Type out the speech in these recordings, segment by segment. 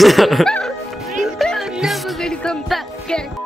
never gonna come back again.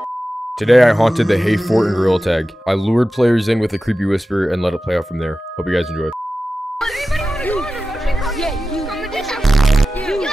Today I haunted the Hay Fort and Gorilla Tag. I lured players in with a creepy whisper and let it play out from there. Hope you guys enjoy. Yeah, you. You.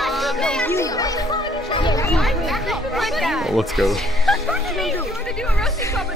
Oh, let's go.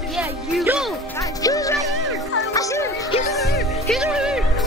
Yeah, you. Yo, he was right here. I see him. He's right here. He's right here.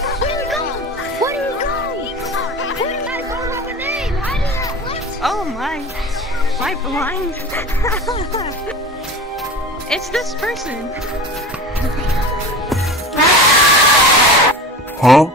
Oh my. My blind. it's this person. Huh?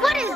What is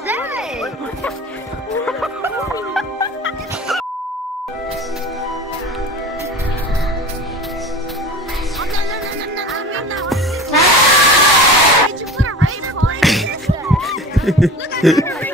that?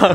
See,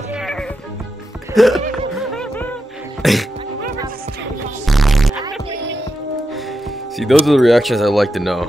those are the reactions I like to know.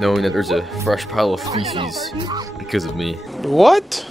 Knowing that there's a fresh pile of feces because of me. What?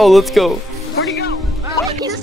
Oh, let's go. Where'd he go?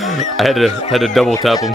I had to had to double tap him.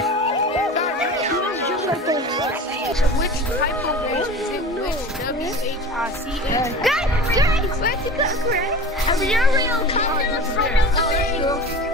Which type of race is it? Which W-H-I-C-H? Guys, guys, where'd you go, Chris? You're real, come to the front of the maze.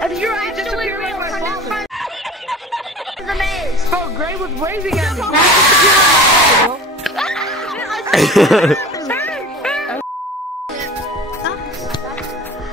If you're real, come to the front of the maze. Oh, Gray was waving at me.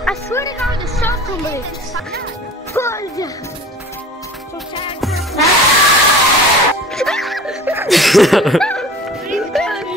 I swear to God,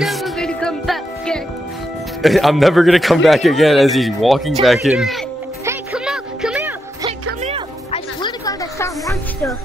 never gonna come back again. I'm never gonna come back again as he's walking back in. Hey, come out, come here. Hey, come here. I swear to God, I saw a monster.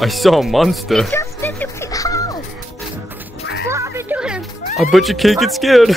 I saw a monster. Just did the how? What happened to him? I bet you can't get scared.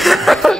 Oh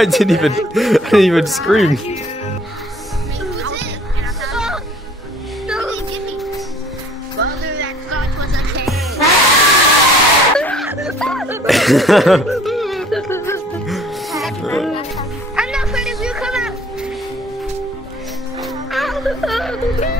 I didn't even I didn't even scream. No, give me. Brother, that thought was a I'm not afraid of you. Come out.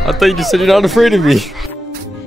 I thought you just said you're not afraid of me.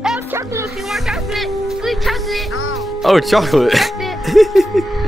Oh, chocolate if you want chocolate. Please chocolate. Oh, chocolate.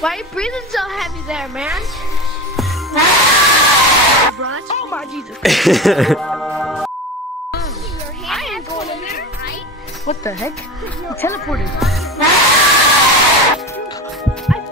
Why are you breathing so heavy there, man? Oh my Jesus. I ain't going in there. What the heck? He teleported.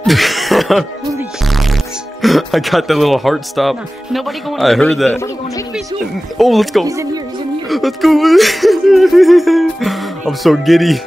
Holy shit. I got that little heart stop. Nobody going I in the heard that. Going in the. Oh, let's go. He's in here. He's in here. Let's go. I'm so giddy.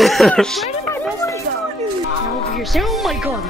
Where did my best go? Now over here. Say, oh my god.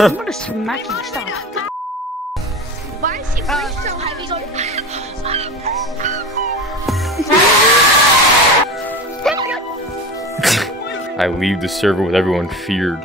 I'm gonna smack you. Stop. Why is he breathing so heavy? I leave the server with everyone feared.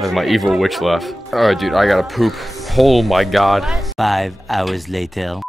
That's my evil witch laugh. Alright, dude, I gotta poop. Oh my god. Five hours later.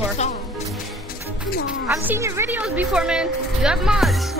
Before. I've seen your videos before, man. You have mods.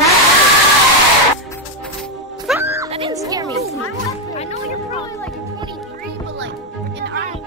that didn't scare me. I know you're probably like 23, but like, and I'm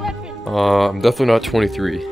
weapon. Uh, I'm definitely not 23.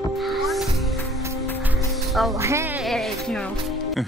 Oh, heck no.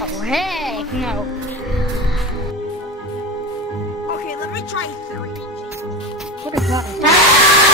Oh, heck no. Okay, let me try three. What is that? That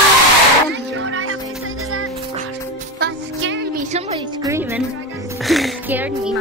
Somebody screaming. scared me.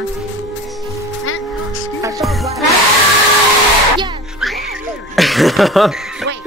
I saw a black. Yeah. Wait.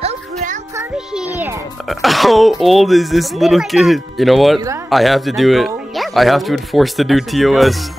Oh, Grandpa, come here. How old is this little kid? You know what? I have to do it. I have to enforce the new TOS.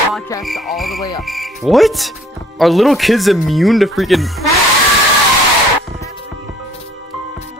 Podcast all the way up. What? Are little kids immune to freaking...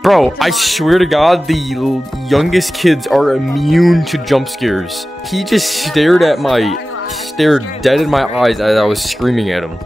Bro, I swear to God, the youngest kids are immune to jump scares. He just stared at my... Stared dead in my eyes as I was screaming at him.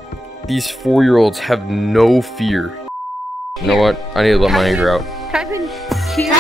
These four-year-olds have no fear. You know what? I need to let my anger out. Type in Q W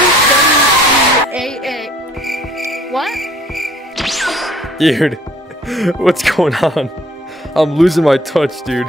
A A. What? Dude, what's going on? I'm losing my touch, dude.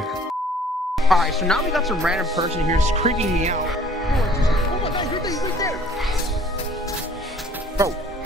Alright, so now we got some random person here just creeping me out.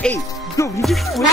Hey, yo, did you hear what?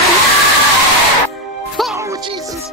Oh, Jesus.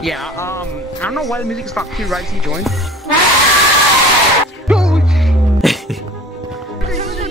Yeah, um, I don't know why the music stopped too right as he joined.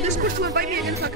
Discord to invite me again so I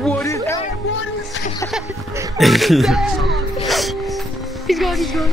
What is that? What is that? He's gone, he's gone.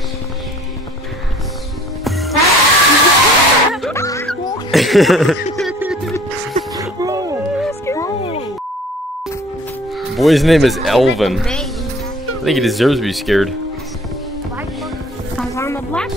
Boy's name is Elvin. I think he deserves to be scared. Black Cause I'm a black.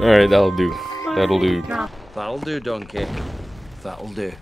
Alright, that'll do. That'll do. That'll do, donkey. That'll do.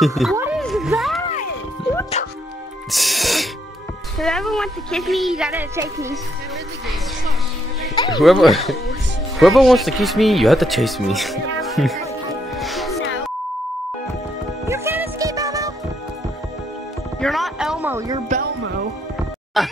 what is that? What the? Whoever wants to kiss me, you gotta take me. Whoever whoever wants to kiss me, you have to chase me.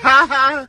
Elmo. You're